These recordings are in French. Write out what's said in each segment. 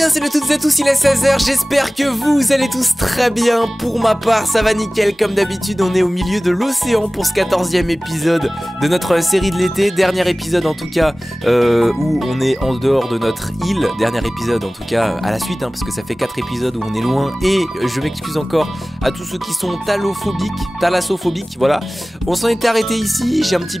bien, salut à toutes et à tous, il est 16h, j'espère que vous allez tous très bien. Pour ma part, ça va nickel, comme d'habitude, on est au milieu de l'océan pour ce 14e épisode de notre série de l'été. Dernier épisode en tout cas, euh, où on est en dehors de notre île. Dernier épisode en tout cas, à la suite, hein, parce que ça fait 4 épisodes où on est loin. Et je m'excuse encore à tous ceux qui sont talophobiques, thalassophobiques, voilà. On s'en était arrêté ici, j'ai un petit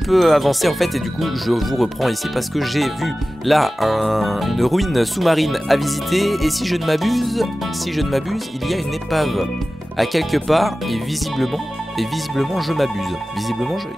peu avancé en fait, et du coup, je vous reprends ici parce que j'ai vu là un- une ruine sous-marine à visiter et si je ne m'abuse, si je ne m'abuse, il y a une épave à quelque part et visiblement et visiblement je m'abuse. Visiblement je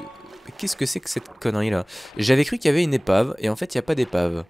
Qu'est-ce que c'est que cette connerie là J'avais cru qu'il y avait une épave et en fait il n'y a pas d'épave.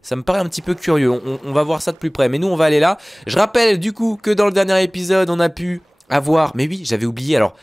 Ça me paraît un petit peu curieux, on, va voir ça de plus près. Mais nous on va aller là. Je rappelle du coup que dans le dernier épisode on a pu avoir... Mais oui j'avais oublié alors...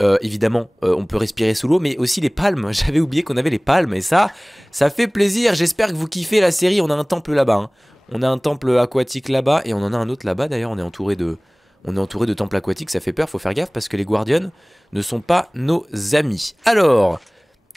euh, évidemment, euh, on peut respirer sous l'eau, mais aussi les palmes. J'avais oublié qu'on avait les palmes, et ça, ça fait plaisir. J'espère que vous kiffez la série. On a un temple là-bas. hein. On a un temple aquatique là-bas et on en a un autre là-bas d'ailleurs. On est entouré de, on est entouré de temples aquatiques. Ça fait peur. Faut faire gaffe parce que les Guardians ne sont pas nos amis. Alors,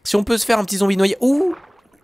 si on peut se faire un petit zombie noyé. Ouh,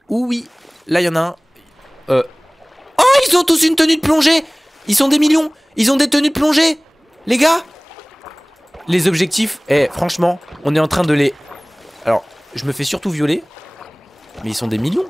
ouh oui. Là il y en a un. Euh. Oh, ils ont tous une tenue de plongée. Ils sont des millions. Ils ont des tenues de plongée. Les gars. Les objectifs. Eh, franchement, on est en train de les. Alors, je me fais surtout violer. Mais ils sont des millions.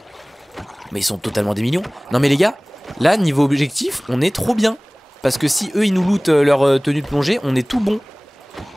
Mais ils sont totalement des millions. Non mais les gars, Là, niveau objectif, on est trop bien. Parce que si eux, ils nous lootent euh, leur euh, tenue de plongée, on est tout bon.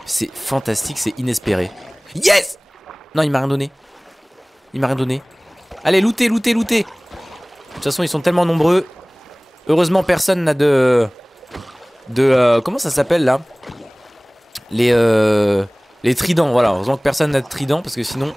C'est fantastique, c'est inespéré. Yes Non, il m'a rien donné. Il m'a rien donné. Allez, looter, looter, looter. De toute façon, ils sont tellement nombreux. Heureusement, personne n'a de... De... euh, comment ça s'appelle, là? Les... Les tridents, voilà. Heureusement que personne n'a de trident, parce que sinon...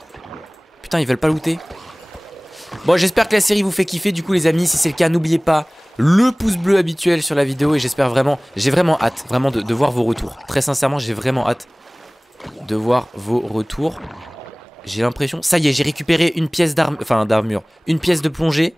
Putain, ils veulent pas looter. Bon, j'espère que la série vous fait kiffer. Du coup, les amis, si c'est le cas, n'oubliez pas le pouce bleu habituel sur la vidéo. Et j'espère vraiment, j'ai vraiment hâte, vraiment de, voir vos retours. Très sincèrement, j'ai vraiment hâte de voir vos retours. J'ai l'impression, ça y est, j'ai récupéré une pièce d'armure, enfin d'armure, une pièce de plongée.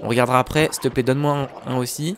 On regardera après. S'il te plaît, donne-moi un, un aussi.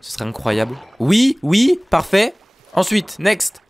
Ce serait incroyable. Oui, oui, parfait. Ensuite, next.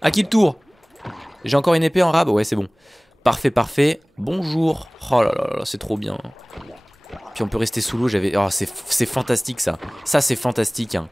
À qui le tour? J'ai encore une épée en rab? Ouais, c'est bon. Parfait, parfait. Bonjour. Oh là là là, c'est trop bien. Puis on peut rester sous l'eau. J'avais. Oh, c'est fantastique ça. Ça, c'est fantastique. hein.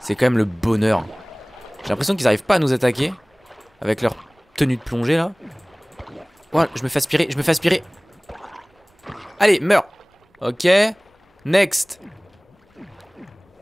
C'est quand même le bonheur. J'ai l'impression qu'ils arrivent pas à nous attaquer avec leur tenue de plongée là. Voilà, je me fais aspirer. Je me fais aspirer. Allez, meurs. Ok. Next.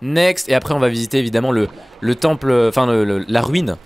Next. Et après, on va visiter évidemment le, le temple. Enfin, le- la ruine.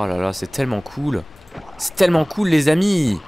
Oh là là, c'est tellement cool. C'est tellement cool, les amis.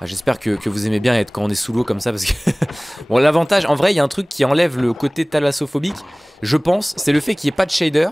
Ah, J'espère que, vous aimez bien être quand on est sous l'eau comme ça parce que bon l'avantage en vrai il y a un truc qui enlève le côté thalassophobique je pense c'est le fait qu'il n'y ait pas de shader.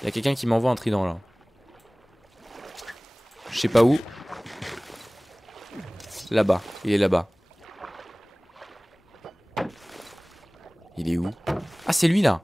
Il y a quelqu'un qui m'envoie un trident là. Je sais pas où. Là-bas. Il est là-bas. Il est où? Ah c'est lui là.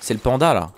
C'est le panda là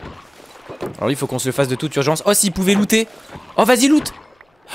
alors il faut qu'on se fasse de toute urgence oh s'il pouvait looter oh vas-y loot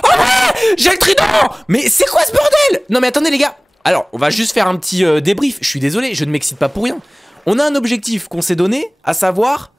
Oh ouais J'ai le trident Mais c'est quoi ce bordel? Non mais attendez les gars Alors, on va juste faire un petit euh, débrief. Je suis désolé, je ne m'excite pas pour rien. On a un objectif qu'on s'est donné, à savoir,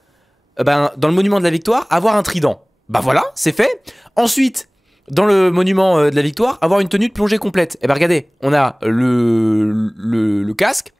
euh, ben, dans le monument de la victoire, avoir un trident. Bah voilà, c'est fait. Ensuite, dans le monument euh, de la victoire, avoir une tenue de plongée complète. Et ben regardez, on a le, le, le casque,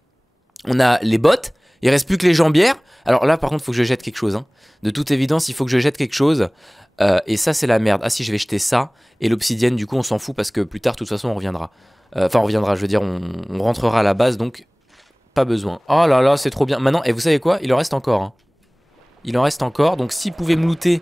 on a les bottes, il reste plus que les jambières. Alors là, par contre, il faut que je jette quelque chose. hein. De toute évidence, il faut que je jette quelque chose. Euh, et ça, c'est la merde. Ah si, je vais jeter ça. Et l'obsidienne, du coup, on s'en fout parce que plus tard, de toute façon, on reviendra. Euh, Enfin, on reviendra, je veux dire, on, rentrera à la base, donc pas besoin. Oh là là, c'est trop bien. Maintenant, et vous savez quoi? Il en reste encore. hein. Il en reste encore. Donc s'il pouvait me looter,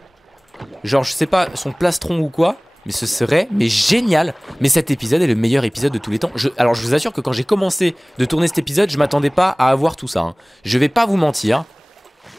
genre, je sais pas, son plastron ou quoi, mais ce serait mais génial. Mais cet épisode est le meilleur épisode de tous les temps. Alors, je vous assure que quand j'ai commencé de tourner cet épisode, je m'attendais pas à avoir tout ça. hein. Je vais pas vous mentir.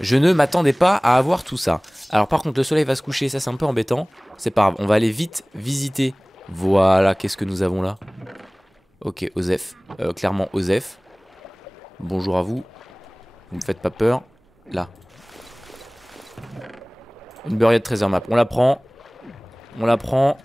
Je ne m'attendais pas à avoir tout ça. Alors par contre le soleil va se coucher, ça c'est un peu embêtant. C'est pas grave, on va aller vite visiter. Voilà, qu'est-ce que nous avons là? Ok, Osef. Euh, clairement Osef. Bonjour à vous. Vous me faites pas peur. Là. Une de trésor map. On la prend. On la prend.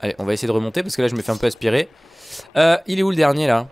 Allez, on va essayer de remonter parce que là je me fais un peu aspirer. Euh, il est où le dernier là?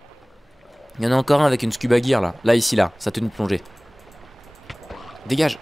Il y en a encore un avec une scuba gear là. Là, ici, là. Sa tenue de plongée. Dégage.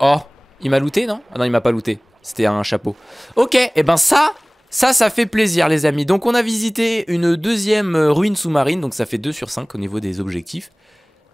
Oh, il m'a looté, non? Ah non, il m'a pas looté. C'était un chapeau. Ok, et ben ça, Ça, ça fait plaisir les amis. Donc on a visité une deuxième euh, ruine sous-marine, donc ça fait 2 sur 5 au niveau des objectifs.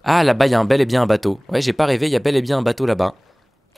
Ah, là-bas, il y a un bel et bien un bateau. Ouais, j'ai pas rêvé, il y a bel et bien un bateau là-bas.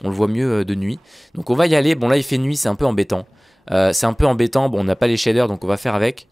On le voit mieux euh, de nuit. Donc on va y aller. Bon, là, il fait nuit, c'est un peu embêtant. Euh, c'est un peu embêtant. Bon, on n'a pas les shaders, donc on va faire avec.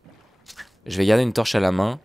Je vais garder une torche à la main.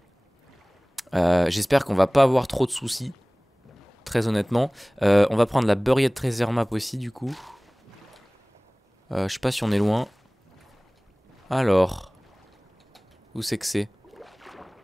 J'espère qu'on va pas avoir trop de soucis. Très honnêtement. on va prendre la de Treasure Map aussi, du coup. je sais pas si on est loin. Alors. Où c'est que c'est?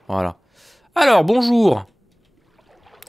Voilà. Alors, bonjour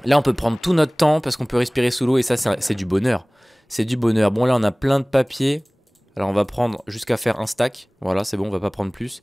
Là, on peut prendre tout notre temps parce qu'on peut respirer sous l'eau et ça, c'est du bonheur. C'est du bonheur. Bon, là, on a plein de papier. Alors, on va prendre jusqu'à faire un stack. Voilà, c'est bon, on va pas prendre plus.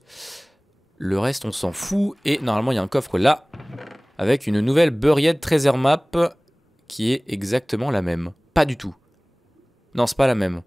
Le reste, on s'en fout. Et normalement, il y a un coffre là. Avec une nouvelle Buried Treasure Map qui est exactement la même. Pas du tout. Non, c'est pas la même.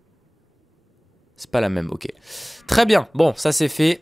C'est pas la même, ok. Très bien, bon, ça c'est fait.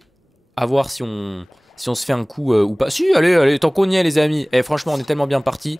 À voir si on, si on se fait un coup euh, ou pas. Si, allez, allez, tant qu'on y est les amis. Et eh, franchement, on est tellement bien parti.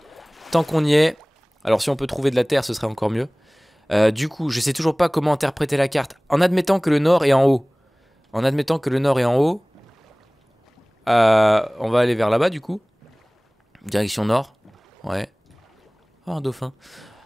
Tant qu'on y est. Alors si on peut trouver de la terre, ce serait encore mieux. Euh, du coup, je sais toujours pas comment interpréter la carte. En admettant que le nord est en haut. En admettant que le nord est en haut. Euh, on va aller vers là-bas du coup. Direction nord. Ouais. Oh, un dauphin.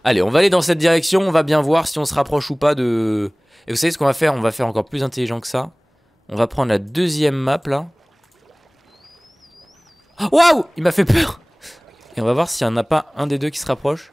Allez, on va aller dans cette direction. On va bien voir si on se rapproche ou pas de, et vous savez ce qu'on va faire? On va faire encore plus intelligent que ça. On va prendre la deuxième map là. Waouh Il m'a fait peur Et on va voir s'il n'y en a pas un des deux qui se rapproche.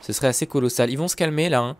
Ce serait assez colossal. Ils vont se calmer là. Hein.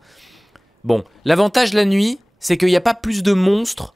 Bon, l'avantage de la nuit, c'est qu'il n'y a pas plus de monstres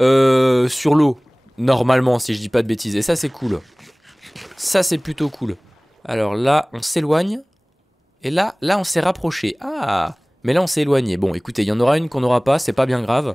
euh, sur l'eau. Normalement, si je dis pas de bêtises. Et ça, c'est cool. Ça, c'est plutôt cool. Alors là, on s'éloigne. Et là, là, on s'est rapproché. Ah mais là, on s'est éloigné. Bon, écoutez, il y en aura une qu'on n'aura pas, c'est pas bien grave.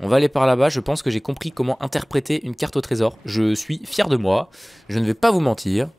On va aller par là-bas, je pense que j'ai compris comment interpréter une carte au trésor. Je suis fier de moi, je ne vais pas vous mentir.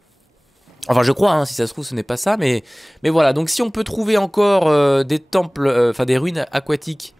Enfin, je crois, hein, si ça se trouve, ce n'est pas ça, mais, voilà. Donc, si on peut trouver encore euh, des temples, euh, enfin des ruines aquatiques,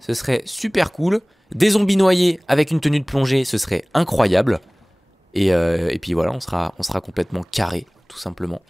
ce serait super cool. Des zombies noyés avec une tenue de plongée, ce serait incroyable. Et, euh, et puis voilà, on sera, on sera complètement carré, tout simplement.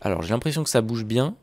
Alors, j'ai l'impression que ça bouge bien.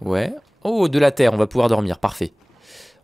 Ouais. Oh, de la terre, on va pouvoir dormir, parfait.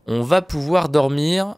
On va pouvoir dormir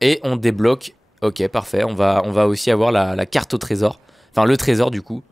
et on débloque. Ok, parfait, on va, on va aussi avoir la, carte au trésor. Enfin, le trésor du coup.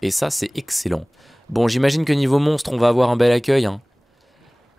Et ça, c'est excellent. Bon, j'imagine que niveau monstre, on va avoir un bel accueil. Hein.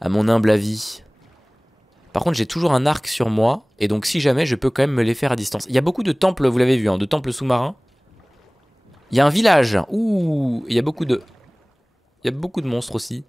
À mon humble avis. Par contre, j'ai toujours un arc sur moi. Et donc, si jamais, je peux quand même me les faire à distance. Il y a beaucoup de temples, vous l'avez vu, hein, de temples sous-marins. Il y a un village. Ouh, il y a beaucoup de... Il y a beaucoup de monstres aussi.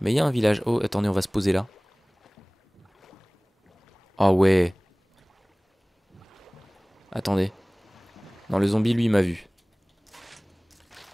Mais il y a un village. Oh, attendez, on va se poser là. Ah ouais. Attendez. Non, le zombie, lui, m'a vu.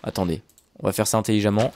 Attendez. On va faire ça intelligemment.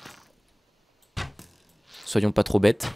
Soyons pas trop bêtes.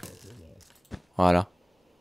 Voilà.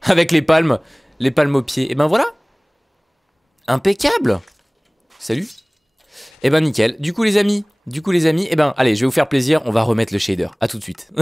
Avec les palmes. Les palmes aux pieds. Et ben voilà. Impeccable. Salut. Et ben nickel. Du coup les amis. Du coup les amis. Et ben allez, je vais vous faire plaisir. On va remettre le shader. A tout de suite.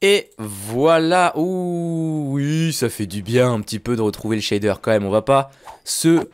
Et voilà, ouh, oui, ça fait du bien un petit peu de retrouver le shader quand même. On va pas se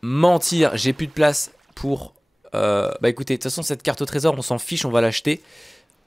mentir, j'ai plus de place pour... Euh, bah écoutez, de toute façon cette carte au trésor, on s'en fiche, on va l'acheter.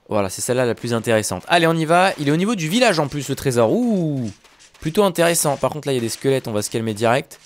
Voilà, c'est celle-là la plus intéressante. Allez, on y va. Il est au niveau du village en plus, le trésor. Ouh, plutôt intéressant. Par contre, là, il y a des squelettes, on va se calmer direct.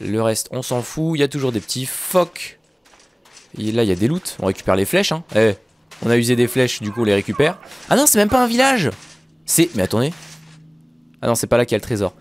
Le reste, on s'en fout. Il y a toujours des petits phoques. Et là, il y a des loots. On récupère les flèches. Hein. Eh, on a usé des flèches, du coup on les récupère. Ah non, c'est même pas un village C'est... Mais attendez. Ah non, c'est pas là qu'il y a le trésor.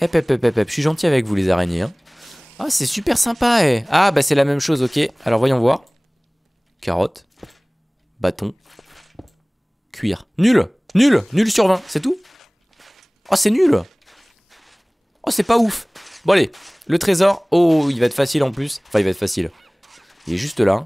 Hep, hep, hep, hep, Je suis gentil avec vous les araignées. Hein. Ah, c'est super sympa, eh. Ah, bah c'est la même chose, ok. Alors voyons voir. Carotte. Bâton. Cuir. Nul Nul Nul sur 20, c'est tout? Oh, c'est nul Oh, c'est pas ouf Bon, allez. Le trésor. Oh, il va être facile en plus. Enfin, il va être facile. Il est juste là.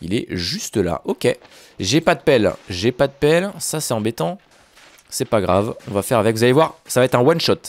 Il est juste là. Ok. J'ai pas de pelle. J'ai pas de pelle. Ça, c'est embêtant. C'est pas grave. On va faire avec. Vous allez voir, ça va être un one shot.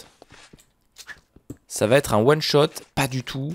Ça va être un one shot. Pas du tout.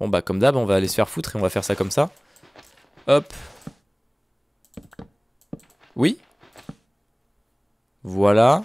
Bon, bah, comme d'hab, on va aller se faire foutre et on va faire ça comme ça. Hop. Oui. Voilà.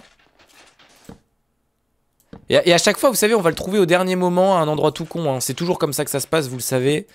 Et à, chaque fois, vous savez, on va le trouver au dernier moment, à un endroit tout con. Hein. C'est toujours comme ça que ça se passe, vous le savez.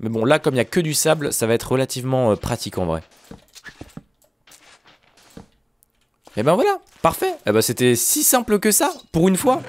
Mais bon, là, comme il n'y a que du sable, ça va être relativement euh, pratique en vrai. Et ben voilà, parfait. Et ben c'était si simple que ça, pour une fois.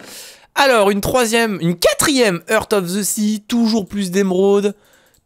Alors, une troisième, une quatrième Earth of the Sea, toujours plus d'émeraude,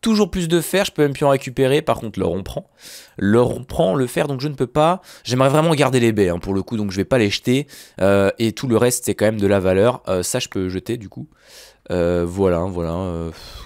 toujours plus de fer, je peux même plus en récupérer, par contre l'or on prend. L'or on prend, le fer donc je ne peux pas. J'aimerais vraiment garder les baies hein, pour le coup, donc je vais pas les jeter. Euh, et tout le reste c'est quand même de la valeur, euh, ça je peux jeter du coup. Euh, voilà, voilà.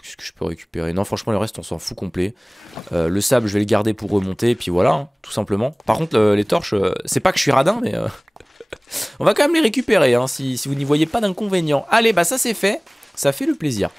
Qu'est-ce que je peux récupérer? Non, franchement, le reste, on s'en fout complet. le sable, je vais le garder pour remonter, et puis voilà, hein, tout simplement. Par contre, les torches, c'est pas que je suis radin, mais on va quand même les récupérer, hein, si, si, vous n'y voyez pas d'inconvénient. Allez, bah ça c'est fait, ça fait le plaisir.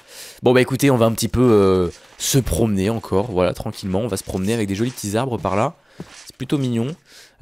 Bon bah écoutez, on va un petit peu se promener encore, voilà, tranquillement. On va se promener avec des jolis petits arbres par là. C'est plutôt mignon.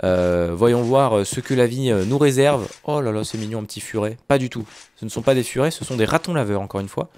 Euh, voyons voir euh, ce que la vie euh, nous réserve. Oh là là, c'est mignon, un petit furet. Pas du tout. Ce ne sont pas des furets, ce sont des ratons laveurs, encore une fois.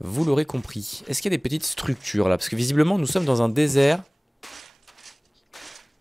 Vous l'aurez compris. Est-ce qu'il y a des petites structures là? Parce que visiblement, nous sommes dans un désert.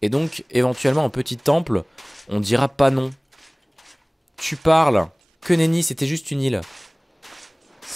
Et donc, éventuellement, un petit temple. On dira pas non. Tu parles. Que nenni, c'était juste une île.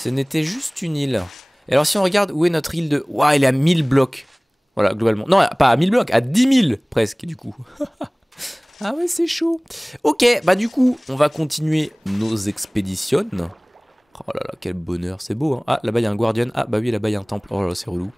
Ce n'était juste une île. Et alors si on regarde où est notre île de... Waouh, elle est à 1000 blocs. Voilà, globalement. Non, pas à 1000 blocs, à 10 000 presque, du coup. ah ouais, c'est chaud. Ok, bah du coup, on va continuer nos expéditions. Oh là là, quel bonheur, c'est beau. Hein. Ah, là-bas, il y a un guardian. Ah, bah oui, là-bas, il y a un temple. Oh là là, c'est relou.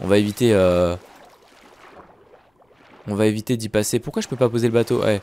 On va éviter... Euh... On va éviter d'y passer. Pourquoi je peux pas poser le bateau? Ouais.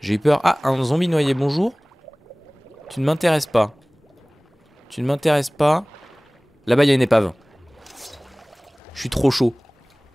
J'ai eu peur. Ah, un zombie noyé, bonjour. Tu ne m'intéresses pas. Tu ne m'intéresses pas. Là-bas, il y a une épave. Je suis trop chaud.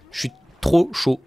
Je suis trop chaud.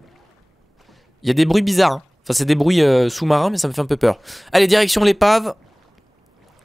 Il y a des bruits bizarres. Hein. Enfin, c'est des bruits euh, sous-marins, mais ça me fait un peu peur. Allez, direction l'épave.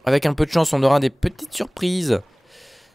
Avec un peu de chance, on aura des petites surprises.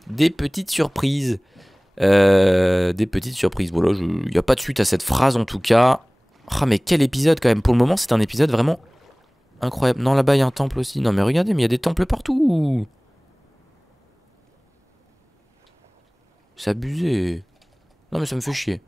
Des petites surprises. Euh, des petites surprises. Voilà, il n'y a pas de suite à cette phrase en tout cas. Ah, mais quel épisode quand même. Pour le moment, c'est un épisode vraiment incroyable. Non, là-bas, il y a un temple aussi. Non, mais regardez, mais il y a des temples partout. C'est abusé. Non mais ça me fait chier.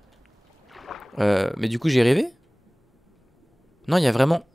Euh, mais du coup j'ai rêvé Non, il y a vraiment...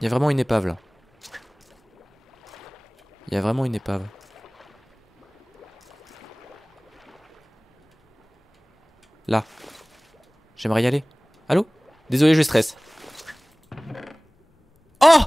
Il y a vraiment une épave là. Il y a vraiment une épave. Là. J'aimerais y aller. Allô? Désolé, je stresse. Oh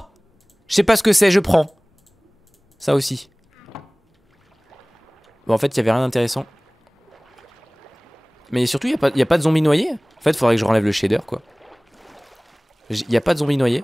Je sais pas ce que c'est, je prends. Ça aussi. Bon, en fait, il y avait rien d'intéressant. Mais surtout, il n'y a, pas de zombies noyés. En fait, il faudrait que je renlève le shader, quoi. Il n'y a pas de zombies noyés.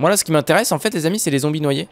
Moi, là, ce qui m'intéresse, en fait, les amis, c'est les zombies noyés.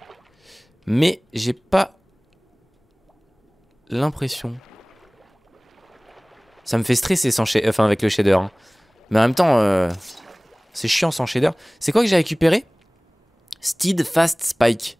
Mais j'ai pas l'impression. Ça me fait stresser sans enfin, avec le shader. Hein. Mais en même temps, euh, c'est chiant sans shader. C'est quoi que j'ai récupéré? Steed Fast Spike.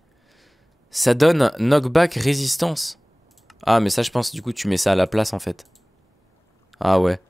Ça donne knockback résistance. Ah, mais ça, je pense, du coup, tu mets ça à la place, en fait. Ah ouais.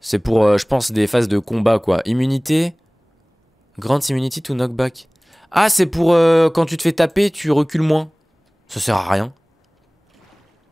C'est pour, euh, je pense, des phases de combat, quoi. Immunité. Grande immunity to knockback. Ah, c'est pour euh, quand tu te fais taper, tu recules moins. Ça sert à rien.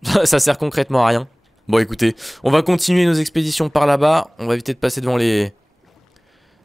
ça sert concrètement à rien. Bon, écoutez, on va continuer nos expéditions par là-bas. On va éviter de passer devant les...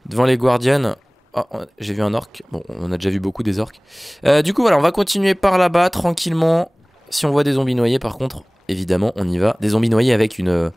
Devant les guardians. Oh, j'ai vu un orc. Bon, on a déjà vu beaucoup des orques. Euh, du coup, voilà, on va continuer par là-bas, tranquillement. Si on voit des zombies noyés, par contre, évidemment, on y va. Des zombies noyés avec une, euh,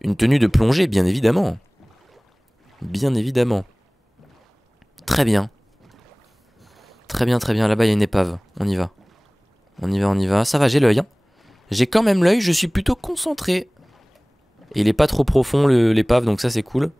une tenue de plongée, bien évidemment. Bien évidemment. Très bien. Très bien, très bien. Là-bas, il y a une épave. On y va. On y va, on y va. Ça va, j'ai l'œil. Hein. J'ai quand même l'œil, je suis plutôt concentré. Il est pas trop profond, l'épave, donc ça, c'est cool.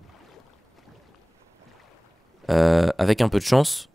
Euh, avec un peu de chance,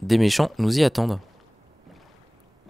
des méchants nous y attendent.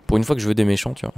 Pour une fois que je veux des méchants, tu vois.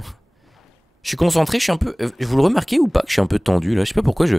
Je suis concentré, je suis un peu... Euh, vous le remarquez ou pas que je suis un peu tendu là? Je sais pas pourquoi je...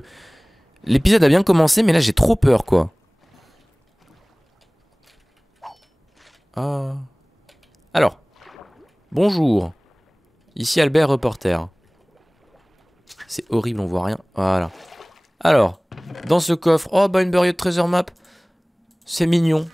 L'épisode a bien commencé mais là j'ai trop peur quoi. Ah. Alors. Bonjour. Ici Albert Reporter. C'est horrible, on voit rien. Voilà. Alors, dans ce coffre... Oh bah une de Treasure Map. C'est mignon.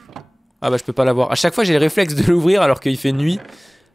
Ah bah je peux pas l'avoir. À chaque fois j'ai le réflexe de l'ouvrir alors qu'il fait nuit.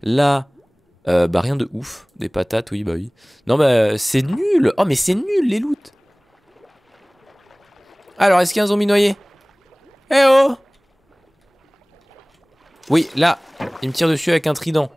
Là, euh, bah rien de ouf. Des patates, oui, bah oui. Non, bah c'est nul. Oh, mais c'est nul les loots. Alors, est-ce qu'il y a un zombie noyé? Eh oh Oui, là, il me tire dessus avec un trident.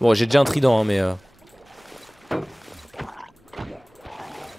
Bon, j'ai déjà un trident, hein, mais... Euh.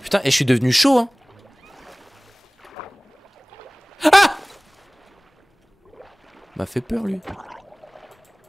Putain, et je suis devenu chaud, hein Ah M'a fait peur, lui.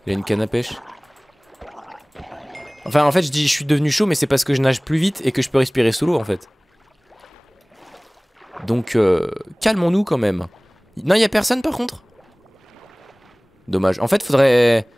Il a une canne à pêche. Enfin en fait je dis je suis devenu chaud mais c'est parce que je nage plus vite et que je peux respirer sous l'eau en fait. Donc euh, calmons-nous quand même. Non il a personne par contre? Dommage. En fait faudrait...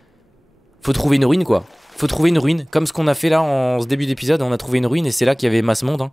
Faut trouver une ruine quoi. Faut trouver une ruine. Comme ce qu'on a fait là en ce début d'épisode. On a trouvé une ruine et c'est là qu'il y avait masse monde. Hein.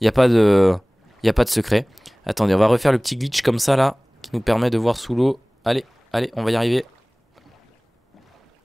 Il n'y a pas de... Il a pas de secret. Attendez on va refaire le petit glitch comme ça là. Qui nous permet de voir sous l'eau. Allez, allez, on va y arriver.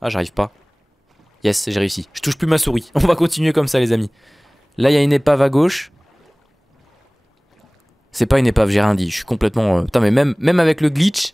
Ah j'arrive pas. Yes, j'ai réussi. Je touche plus ma souris. On va continuer comme ça, les amis. Là, il y a une épave à gauche. C'est pas une épave, j'ai rien dit. Je suis complètement... Euh, putain, mais même, même avec le glitch,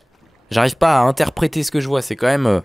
j'arrive pas à interpréter ce que je vois. C'est quand même... Euh,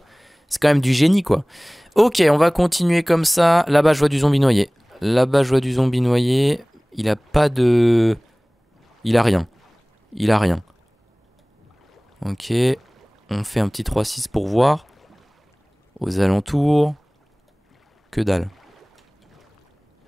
c'est quand même du génie, quoi. Ok, on va continuer comme ça. Là-bas, je vois du zombie noyé. Là-bas, je vois du zombie noyé. Il a pas de... Il a rien. Il a rien. Ok. On fait un petit 3-6 pour voir. Aux alentours. Que dalle.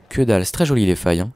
Que dalle. C'est très joli les failles. Hein.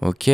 Ok.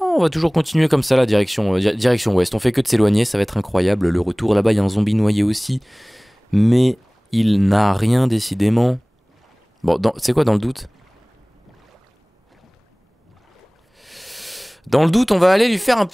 Oh, on va toujours continuer comme ça la direction, euh, direction ouest. On fait que de s'éloigner, ça va être incroyable. Le retour là-bas, il y a un zombie noyé aussi. Mais il n'a rien décidément. Bon, c'est quoi dans le doute? Dans le doute, on va aller lui faire un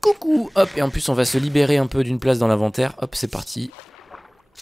coucou. Hop, et en plus, on va se libérer un peu d'une place dans l'inventaire. Hop, c'est parti.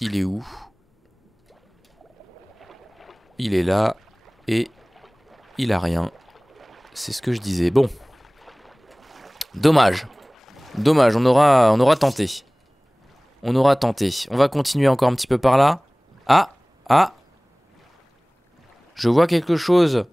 Il est où? Il est là. Et il a rien. C'est ce que je disais. Bon. Dommage. Dommage, on aura, on aura tenté. On aura tenté. On va continuer encore un petit peu par là. Ah Ah Je vois quelque chose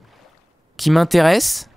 qui m'intéresse.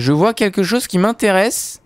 Je vois quelque chose qui m'intéresse.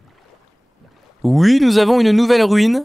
Oui, nous avons une nouvelle ruine.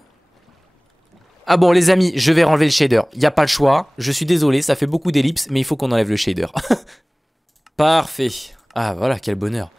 Ah bon les amis, je vais renlever le shader. Il n'y a pas le choix. Je suis désolé, ça fait beaucoup d'ellipses, mais il faut qu'on enlève le shader. Parfait. Ah voilà, quel bonheur.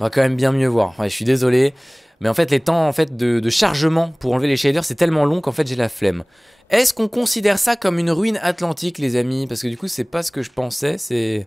On va quand même bien mieux voir. je suis désolé. Mais en fait, les temps en fait, de, chargement pour enlever les shaders, c'est tellement long qu'en fait, j'ai la flemme. Est-ce qu'on considère ça comme une ruine atlantique, les amis? Parce que du coup, c'est pas ce que je pensais. C'est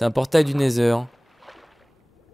un portail du Nether.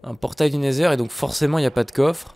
Un portail du Nether, et donc forcément, il n'y a pas de coffre.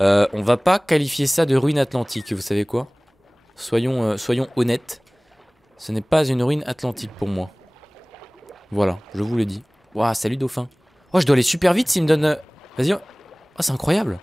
Euh, on va pas qualifier ça de ruine atlantique, vous savez quoi? Soyons, euh, soyons honnêtes. Ce n'est pas une ruine atlantique pour moi. Voilà, je vous le dis. Waouh, salut dauphin. Oh, je dois aller super vite s'il me donne... Euh, vas-y. Oh, c'est incroyable.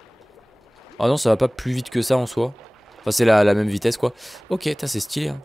Ah non, ça va pas plus vite que ça en soi. Enfin, c'est la, même vitesse, quoi. Ok, c'est stylé. Hein.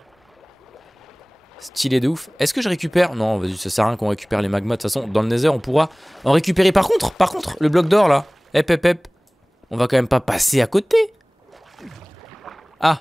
Stylé de ouf. Est-ce que je récupère? Non, vas-y, ça sert à rien qu'on récupère les magmas. De toute façon, dans le nether, on pourra en récupérer. Par contre, par contre, le bloc d'or, là. Hep, hep, hep. On va quand même pas passer à côté. Ah,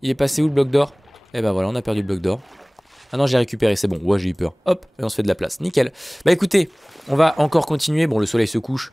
il est passé où le bloc d'or? Eh ben voilà, on a perdu le bloc d'or. Ah non, j'ai récupéré, c'est bon. Ouais, j'ai eu peur. Hop, et on se fait de la place. Nickel. Bah écoutez, on va encore continuer. Bon, le soleil se couche.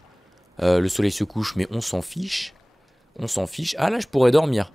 Euh, le soleil se couche, mais on s'en fiche. On s'en fiche. Ah là, je pourrais dormir.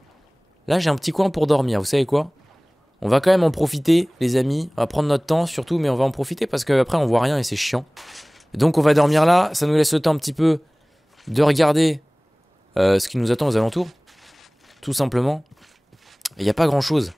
Là, j'ai un petit coin pour dormir. Vous savez quoi? On va quand même en profiter, les amis. On va prendre notre temps, surtout, mais on va en profiter parce qu'après, on voit rien et c'est chiant. Donc, on va dormir là. Ça nous laisse le temps un petit peu de regarder euh, ce qui nous attend aux alentours. Tout simplement. Il n'y a pas grand chose.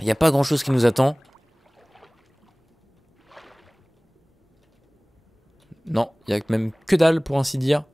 Il n'y a pas grand chose qui nous attend. Non, il n'y a même que dalle pour ainsi dire.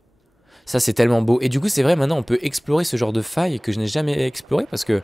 Ça c'est tellement beau. Et du coup c'est vrai maintenant on peut explorer ce genre de faille que je n'ai jamais exploré parce que...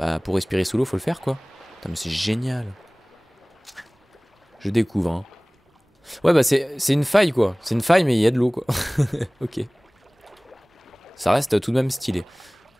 Bah pour respirer sous l'eau faut le faire quoi. Putain mais c'est génial. Je découvre hein. Ouais bah c'est une faille quoi. C'est une faille mais il y a de l'eau quoi. ok. Ça reste tout de même stylé.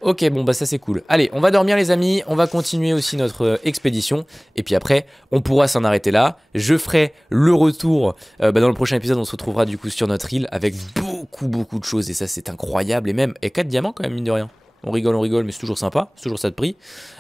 Ok, bon bah ça c'est cool. Allez, on va dormir les amis, on va continuer aussi notre euh, expédition. Et puis après, on pourra s'en arrêter là. Je ferai le retour euh, bah, dans le prochain épisode, on se retrouvera du coup sur notre île avec beaucoup beaucoup de choses. Et ça c'est incroyable. Et même, et 4 diamants quand même, mine de rien. On rigole, on rigole, mais c'est toujours sympa, c'est toujours ça de prix.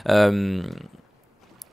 Euh,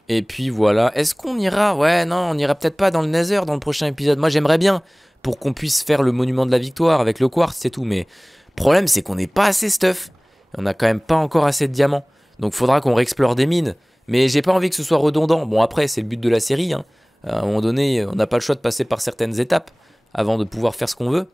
et puis voilà, est-ce qu'on ira Ouais, non, on ira peut-être pas dans le Nether dans le prochain épisode. Moi j'aimerais bien pour qu'on puisse faire le monument de la victoire avec le quartz, c'est tout. Mais problème c'est qu'on n'est pas assez stuff on n'a quand même pas encore assez de diamants. Donc faudra qu'on réexplore des mines. Mais j'ai pas envie que ce soit redondant. Bon après c'est le but de la série. Hein. À un moment donné on n'a pas le choix de passer par certaines étapes avant de pouvoir faire ce qu'on veut.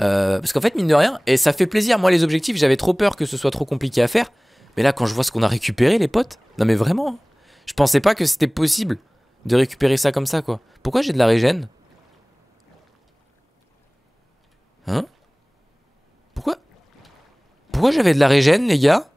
Euh, parce qu'en fait mine de rien, et ça fait plaisir, moi les objectifs j'avais trop peur que ce soit trop compliqué à faire. Mais là quand je vois ce qu'on a récupéré les potes, non mais vraiment, hein. je pensais pas que c'était possible de récupérer ça comme ça quoi. Pourquoi j'ai de la régène? Hein? Pourquoi? J'avais de la régène, les gars?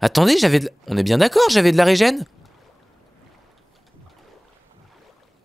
Attendez, j'avais de... On est bien d'accord, j'avais de la régène?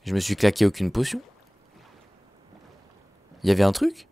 Je me suis claqué aucune potion. Il avait un truc?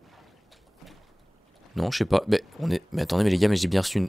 Non, je sais pas. Mais, on est... mais attendez, mais les gars, mais j'ai bien reçu une...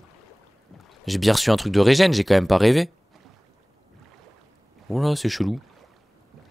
J'ai bien reçu un truc de régène, j'ai quand même pas rêvé. Oh là, c'est chelou.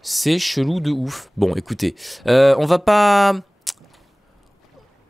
C'est chelou de ouf. Bon, écoutez. Euh, on va pas...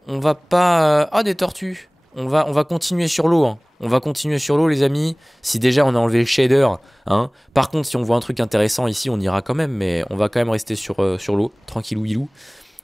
On va pas... Ah, des tortues. On va, on va continuer sur l'eau. Hein. On va continuer sur l'eau, les amis. Si déjà on a enlevé le shader. Hein. Par contre, si on voit un truc intéressant ici, on ira quand même. Mais on va quand même rester sur, euh, sur l'eau. Tranquillou, ilou.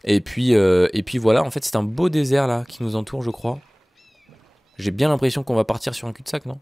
Et puis, euh, et puis voilà, en fait, c'est un beau désert là qui nous entoure, je crois. J'ai bien l'impression qu'on va partir sur un cul-de-sac, non?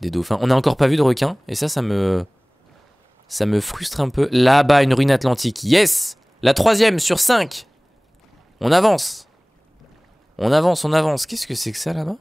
Des dauphins. On n'a encore pas vu de requin. Et ça, ça me... Ça me frustre un peu. Là-bas, une ruine atlantique. Yes La troisième sur 5 On avance On avance, on avance. Qu'est-ce que c'est que ça, là-bas?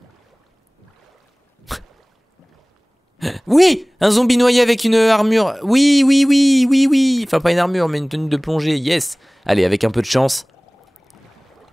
Oui Un zombie noyé avec une armure. Oui, oui, oui, oui, oui. Enfin, pas une armure, mais une tenue de plongée. Yes Allez, avec un peu de chance.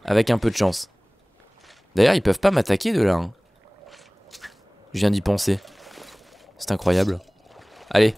Avec un peu de chance. D'ailleurs, ils peuvent pas m'attaquer de là. Hein. Je viens d'y penser. C'est incroyable. Allez.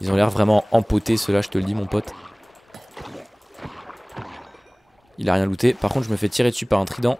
Ils ont l'air vraiment empotés, ceux-là, je te le dis, mon pote. Il a rien looté. Par contre, je me fais tirer dessus par un trident.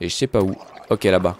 Et je sais pas où. Ok, là-bas.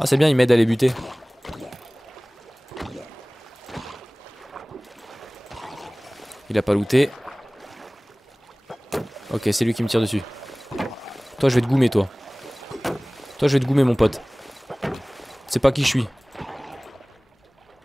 Ah, c'est bien, il m'aide à les buter. Il a pas looté. Ok, c'est lui qui me tire dessus. Toi, je vais te goumer, toi. Toi, je vais te goumer, mon pote. C'est pas qui je suis.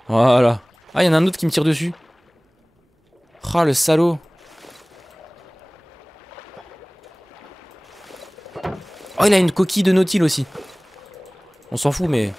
Voilà. Ah, il y en a un autre qui me tire dessus. Ah, le salaud. Oh, il a une coquille de nautile aussi. On s'en fout, mais...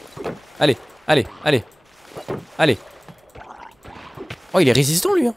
Allez, allez, allez. Allez. Oh, il est résistant, lui. Hein.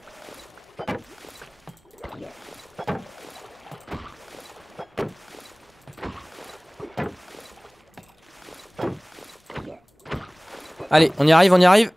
Allez, on y arrive, on y arrive.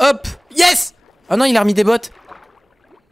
Hop Yes Oh non, il a remis des bottes.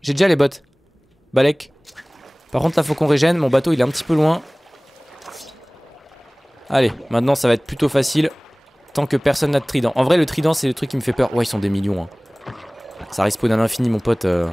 J'ai déjà les bottes. Balek. Par contre, là, faut qu'on régène. Mon bateau, il est un petit peu loin. Allez, maintenant, ça va être plutôt facile. Tant que personne n'a de trident. En vrai, le trident, c'est le truc qui me fait peur. Ouais, ils sont des millions. Hein. Ça respawn à l'infini, mon pote. Euh.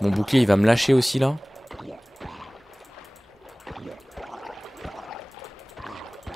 Mon bouclier, il va me lâcher aussi, là.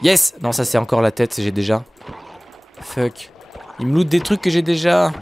Yes Non, ça, c'est encore la tête, j'ai déjà. Fuck. Il me loot des trucs que j'ai déjà.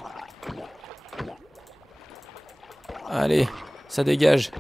Allez, ça dégage.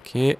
Ok.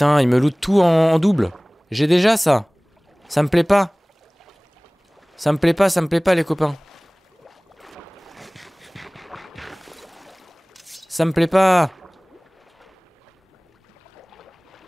Putain, il me loot tout en, double. J'ai déjà ça. Ça me plaît pas. Ça me plaît pas, ça me plaît pas les copains. Ça me plaît pas.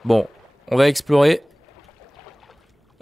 Bon, on va explorer.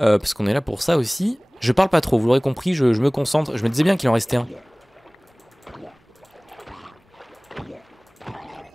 Euh, parce qu'on est là pour ça aussi. Je parle pas trop, vous l'aurez compris, je, me concentre. Je me disais bien qu'il en restait un.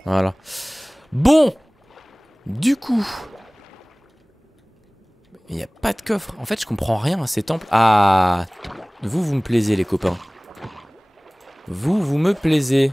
Voilà. Bon Du coup... Il n'y a pas de coffre. En fait, je comprends rien à ces temples. Ah Vous, vous me plaisez, les copains. Vous, vous me plaisez.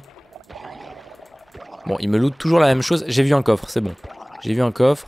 Bon, il me loot toujours la même chose. J'ai vu un coffre, c'est bon. J'ai vu un coffre.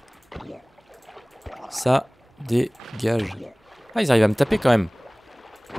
Ça dégage. Ah, ils arrivent à me taper quand même.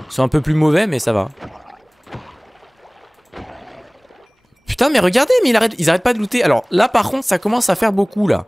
Ils sont un peu plus mauvais, mais ça va. Putain, mais regardez, mais ils arrêtent, pas de looter. Alors là, par contre, ça commence à faire beaucoup, là.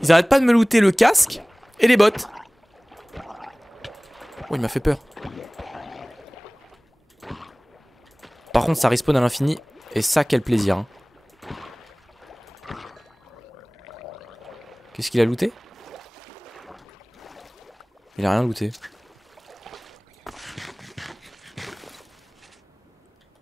Ils arrêtent pas de me looter le casque et les bottes. Oh, il m'a fait peur. Par contre, ça respawn à l'infini. Et ça, quel plaisir. Hein. Qu'est-ce qu'il a looté? Il a rien looté.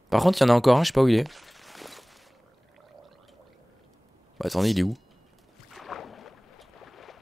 Par contre, il y en a encore un, je sais pas où il est. Bah, attendez, il est où?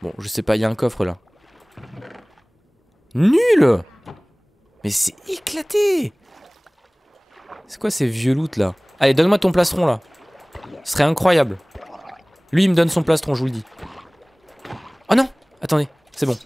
Bon, je sais pas, il y a un coffre là. Nul Mais c'est éclaté C'est quoi ces vieux loot là? Allez, donne-moi ton plastron là. Ce serait incroyable. Lui, il me donne son plastron, je vous le dis. Oh non Attendez, c'est bon.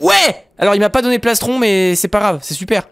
Ouais Alors il m'a pas donné plastron mais c'est pas grave, c'est super.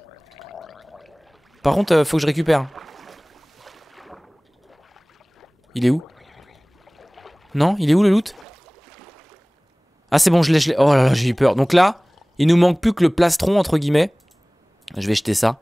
Par contre, euh, faut que je récupère. Il est où? Non Il est où le loot? Ah c'est bon, je l'ai, Oh là là, j'ai eu peur. Donc là, il nous manque plus que le plastron entre guillemets. Je vais jeter ça.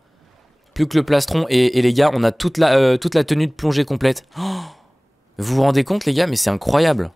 Plus que le plastron et, les gars, on a toute la, euh, tenue de plongée complète. vous vous rendez compte les gars Mais c'est incroyable.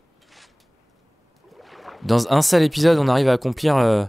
Dans un seul épisode, on arrive à accomplir euh,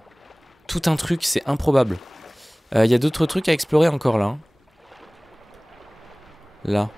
tout un truc, c'est improbable. Il y a d'autres trucs à explorer encore là. Hein? Là.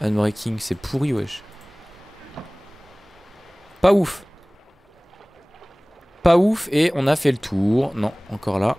Unbreaking, c'est pourri, wesh. Pas ouf. Pas ouf, et on a fait le tour. Non, encore là.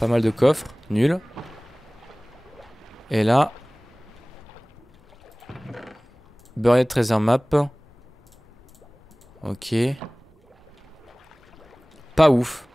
Pas mal de coffres, nul. Et là... Buried Treasure Map. Ok. Pas ouf.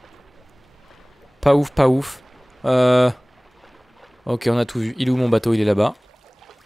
Pas ouf, pas ouf. Euh... Ok, on a tout vu. Il est où mon bateau? Il est là-bas.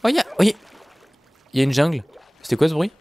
Oh, il y a... Oh, y a une jungle. C'était quoi ce bruit?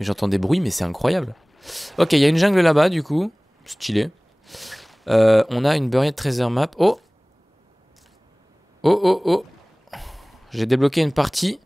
J'entends des bruits, mais c'est incroyable. Ok, il y a une jungle là-bas, du coup. Stylé. Euh, on a une buried treasure map. Oh Oh, oh, oh J'ai débloqué une partie.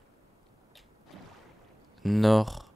Nord.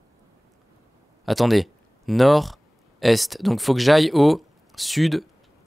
Attendez. Nord, est. Donc faut que j'aille au sud,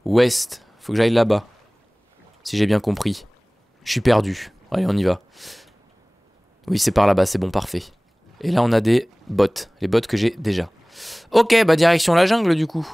ouest. Faut que j'aille là-bas. Si j'ai bien compris. Je suis perdu. Allez, on y va. Oui, c'est par là-bas, c'est bon, parfait. Et là, on a des bottes. Les bottes que j'ai déjà. Ok, bah direction la jungle, du coup.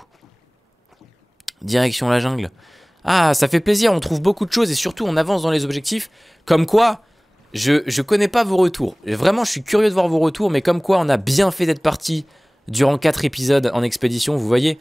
Direction la jungle. Ah, ça fait plaisir, on trouve beaucoup de choses et surtout, on avance dans les objectifs. Comme quoi, je, je connais pas vos retours. Vraiment, je suis curieux de voir vos retours, mais comme quoi, on a bien fait d'être parti durant 4 épisodes en expédition, vous voyez.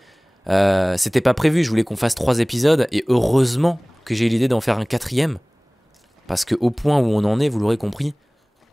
Euh, c'était pas prévu, je voulais qu'on fasse 3 épisodes et heureusement que j'ai eu l'idée d'en faire un quatrième. Parce que au point où on en est, vous l'aurez compris,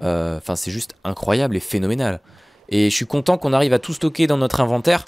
euh, c'est juste incroyable et phénoménal. Et je suis content qu'on arrive à tout stocker dans notre inventaire.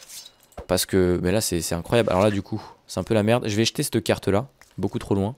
Parce que ben là c'est incroyable. Alors là du coup, c'est un peu la merde. Je vais jeter cette carte là, beaucoup trop loin.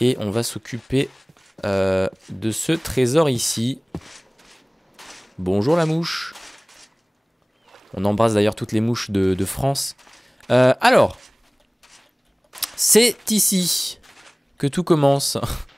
Et on va s'occuper euh, de ce trésor ici. Bonjour la mouche. On embrasse d'ailleurs toutes les mouches de, France. Euh, alors, c'est ici que tout commence.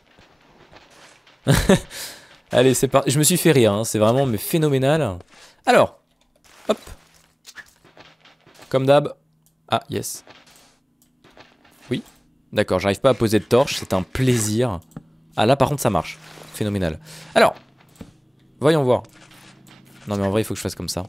Allez, c'est parti. Je me suis fait rire, hein. c'est vraiment mais phénoménal. Alors, hop. Comme d'hab. Ah, yes. Oui. D'accord, j'arrive pas à poser de torche, c'est un plaisir. Ah, là par contre ça marche. Phénoménal. Alors, voyons voir. Non mais en vrai, il faut que je fasse comme ça.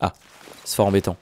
Ah, c'est fort embêtant.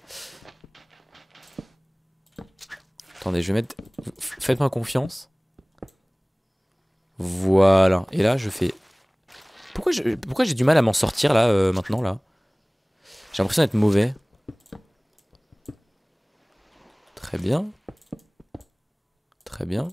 Attendez, je vais mettre... Faites-moi confiance. Voilà. Et là, je fais... Pourquoi j'ai du mal à m'en sortir, là, euh, maintenant, là? J'ai l'impression d'être mauvais. Très bien. Très bien.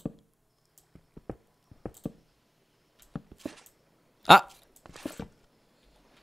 Ah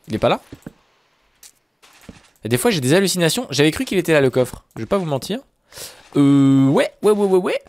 Il est pas là? Et des fois, j'ai des hallucinations. J'avais cru qu'il était là, le coffre. Je vais pas vous mentir. Euh, ouais, ouais, ouais, ouais, ouais.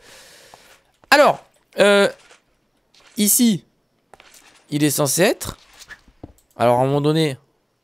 Alors, euh, ici, il est censé être. Alors, à un moment donné,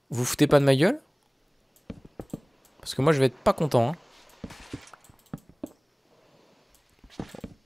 vous foutez pas de ma gueule. Parce que moi, je vais être pas content. Hein.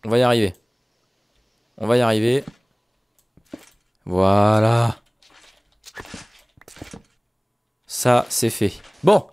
On va y arriver. On va y arriver. Voilà. Ça, c'est fait. Bon.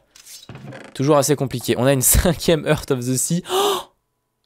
Toujours assez compliqué. On a une cinquième Earth of the Sea. Oh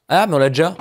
ah, mais on l'a déjà.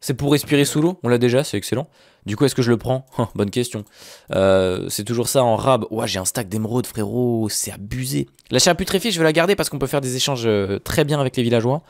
C'est pour respirer sous l'eau. On l'a déjà, c'est excellent. Du coup, est-ce que je le prends oh, Bonne question. Euh, c'est toujours ça en rab. Ouah, j'ai un stack d'émeraude, frérot. C'est abusé. La chair putréfiée, je vais la garder parce qu'on peut faire des échanges euh, très bien avec les villageois.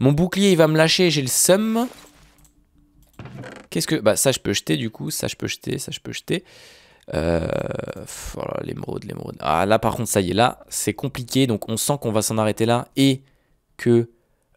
Mon bouclier, il va me lâcher. J'ai le seum. Qu'est-ce que... Bah, ça, je peux jeter, du coup. Ça, je peux jeter. Ça, je peux jeter. Euh, voilà, l'émeraude, l'émeraude. Ah là par contre ça y est, là c'est compliqué, donc on sent qu'on va s'en arrêter là et que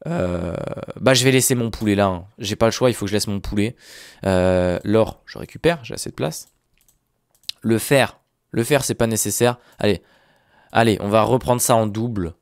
euh, bah je vais laisser mon poulet là. Hein. J'ai pas le choix, il faut que je laisse mon poulet. Euh, L'or, je récupère, j'ai assez de place. Le fer, le fer c'est pas nécessaire. Allez, allez, on va reprendre ça en double.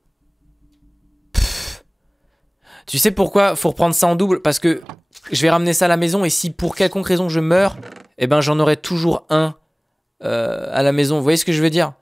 Tu sais pourquoi faut reprendre ça en double? Parce que je vais ramener ça à la maison et si pour quelconque raison je meurs, eh ben j'en aurai toujours un euh, à la maison. Vous voyez ce que je veux dire?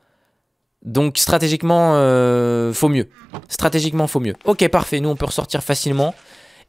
Donc stratégiquement, euh, faut mieux. Stratégiquement, faut mieux. Ok, parfait. Nous, on peut ressortir facilement.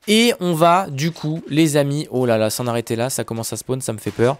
Et on va, du coup, les amis... Oh là là, s'en arrêter là, ça commence à spawn, ça me fait peur.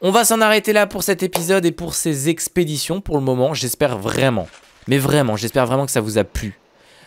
On va s'en arrêter là pour cet épisode et pour ces expéditions pour le moment. J'espère vraiment, mais vraiment, j'espère vraiment que ça vous a plu.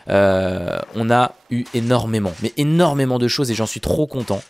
Euh, on a eu énormément, mais énormément de choses et j'en suis trop content.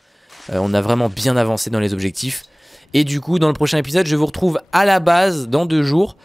Euh, on a vraiment bien avancé dans les objectifs. Et du coup, dans le prochain épisode, je vous retrouve à la base dans deux jours.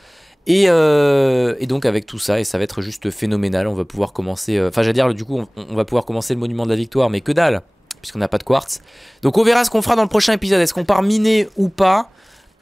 Et, euh, donc avec tout ça, et ça va être juste phénoménal, on va pouvoir commencer, enfin j'allais dire du coup on, va pouvoir commencer le monument de la victoire, mais que dalle, puisqu'on n'a pas de quartz. Donc on verra ce qu'on fera dans le prochain épisode, est-ce qu'on part miner ou pas,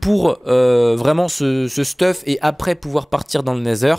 pour vraiment ce, ce, stuff, et après pouvoir partir dans le nether?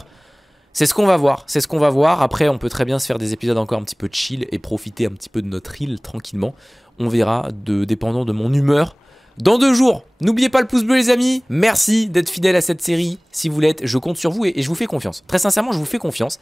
C'est ce qu'on va voir, c'est ce qu'on va voir. Après, on peut très bien se faire des épisodes encore un petit peu chill et profiter un petit peu de notre île tranquillement. On verra, de, dépendant de mon humeur, dans deux jours. N'oubliez pas le pouce bleu les amis, merci d'être fidèle à cette série. Si vous l'êtes, je compte sur vous et, je vous fais confiance. Très sincèrement, je vous fais confiance.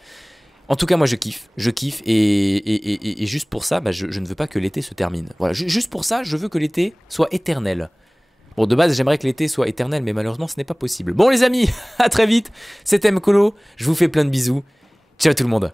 En tout cas, moi je kiffe, je kiffe et, juste pour ça, bah, je, ne veux pas que l'été se termine. Voilà, juste pour ça, je veux que l'été soit éternel. Bon, de base, j'aimerais que l'été soit éternel, mais malheureusement, ce n'est pas possible. Bon, les amis, à très vite. C'était Mkolo. Je vous fais plein de bisous. Ciao tout le monde.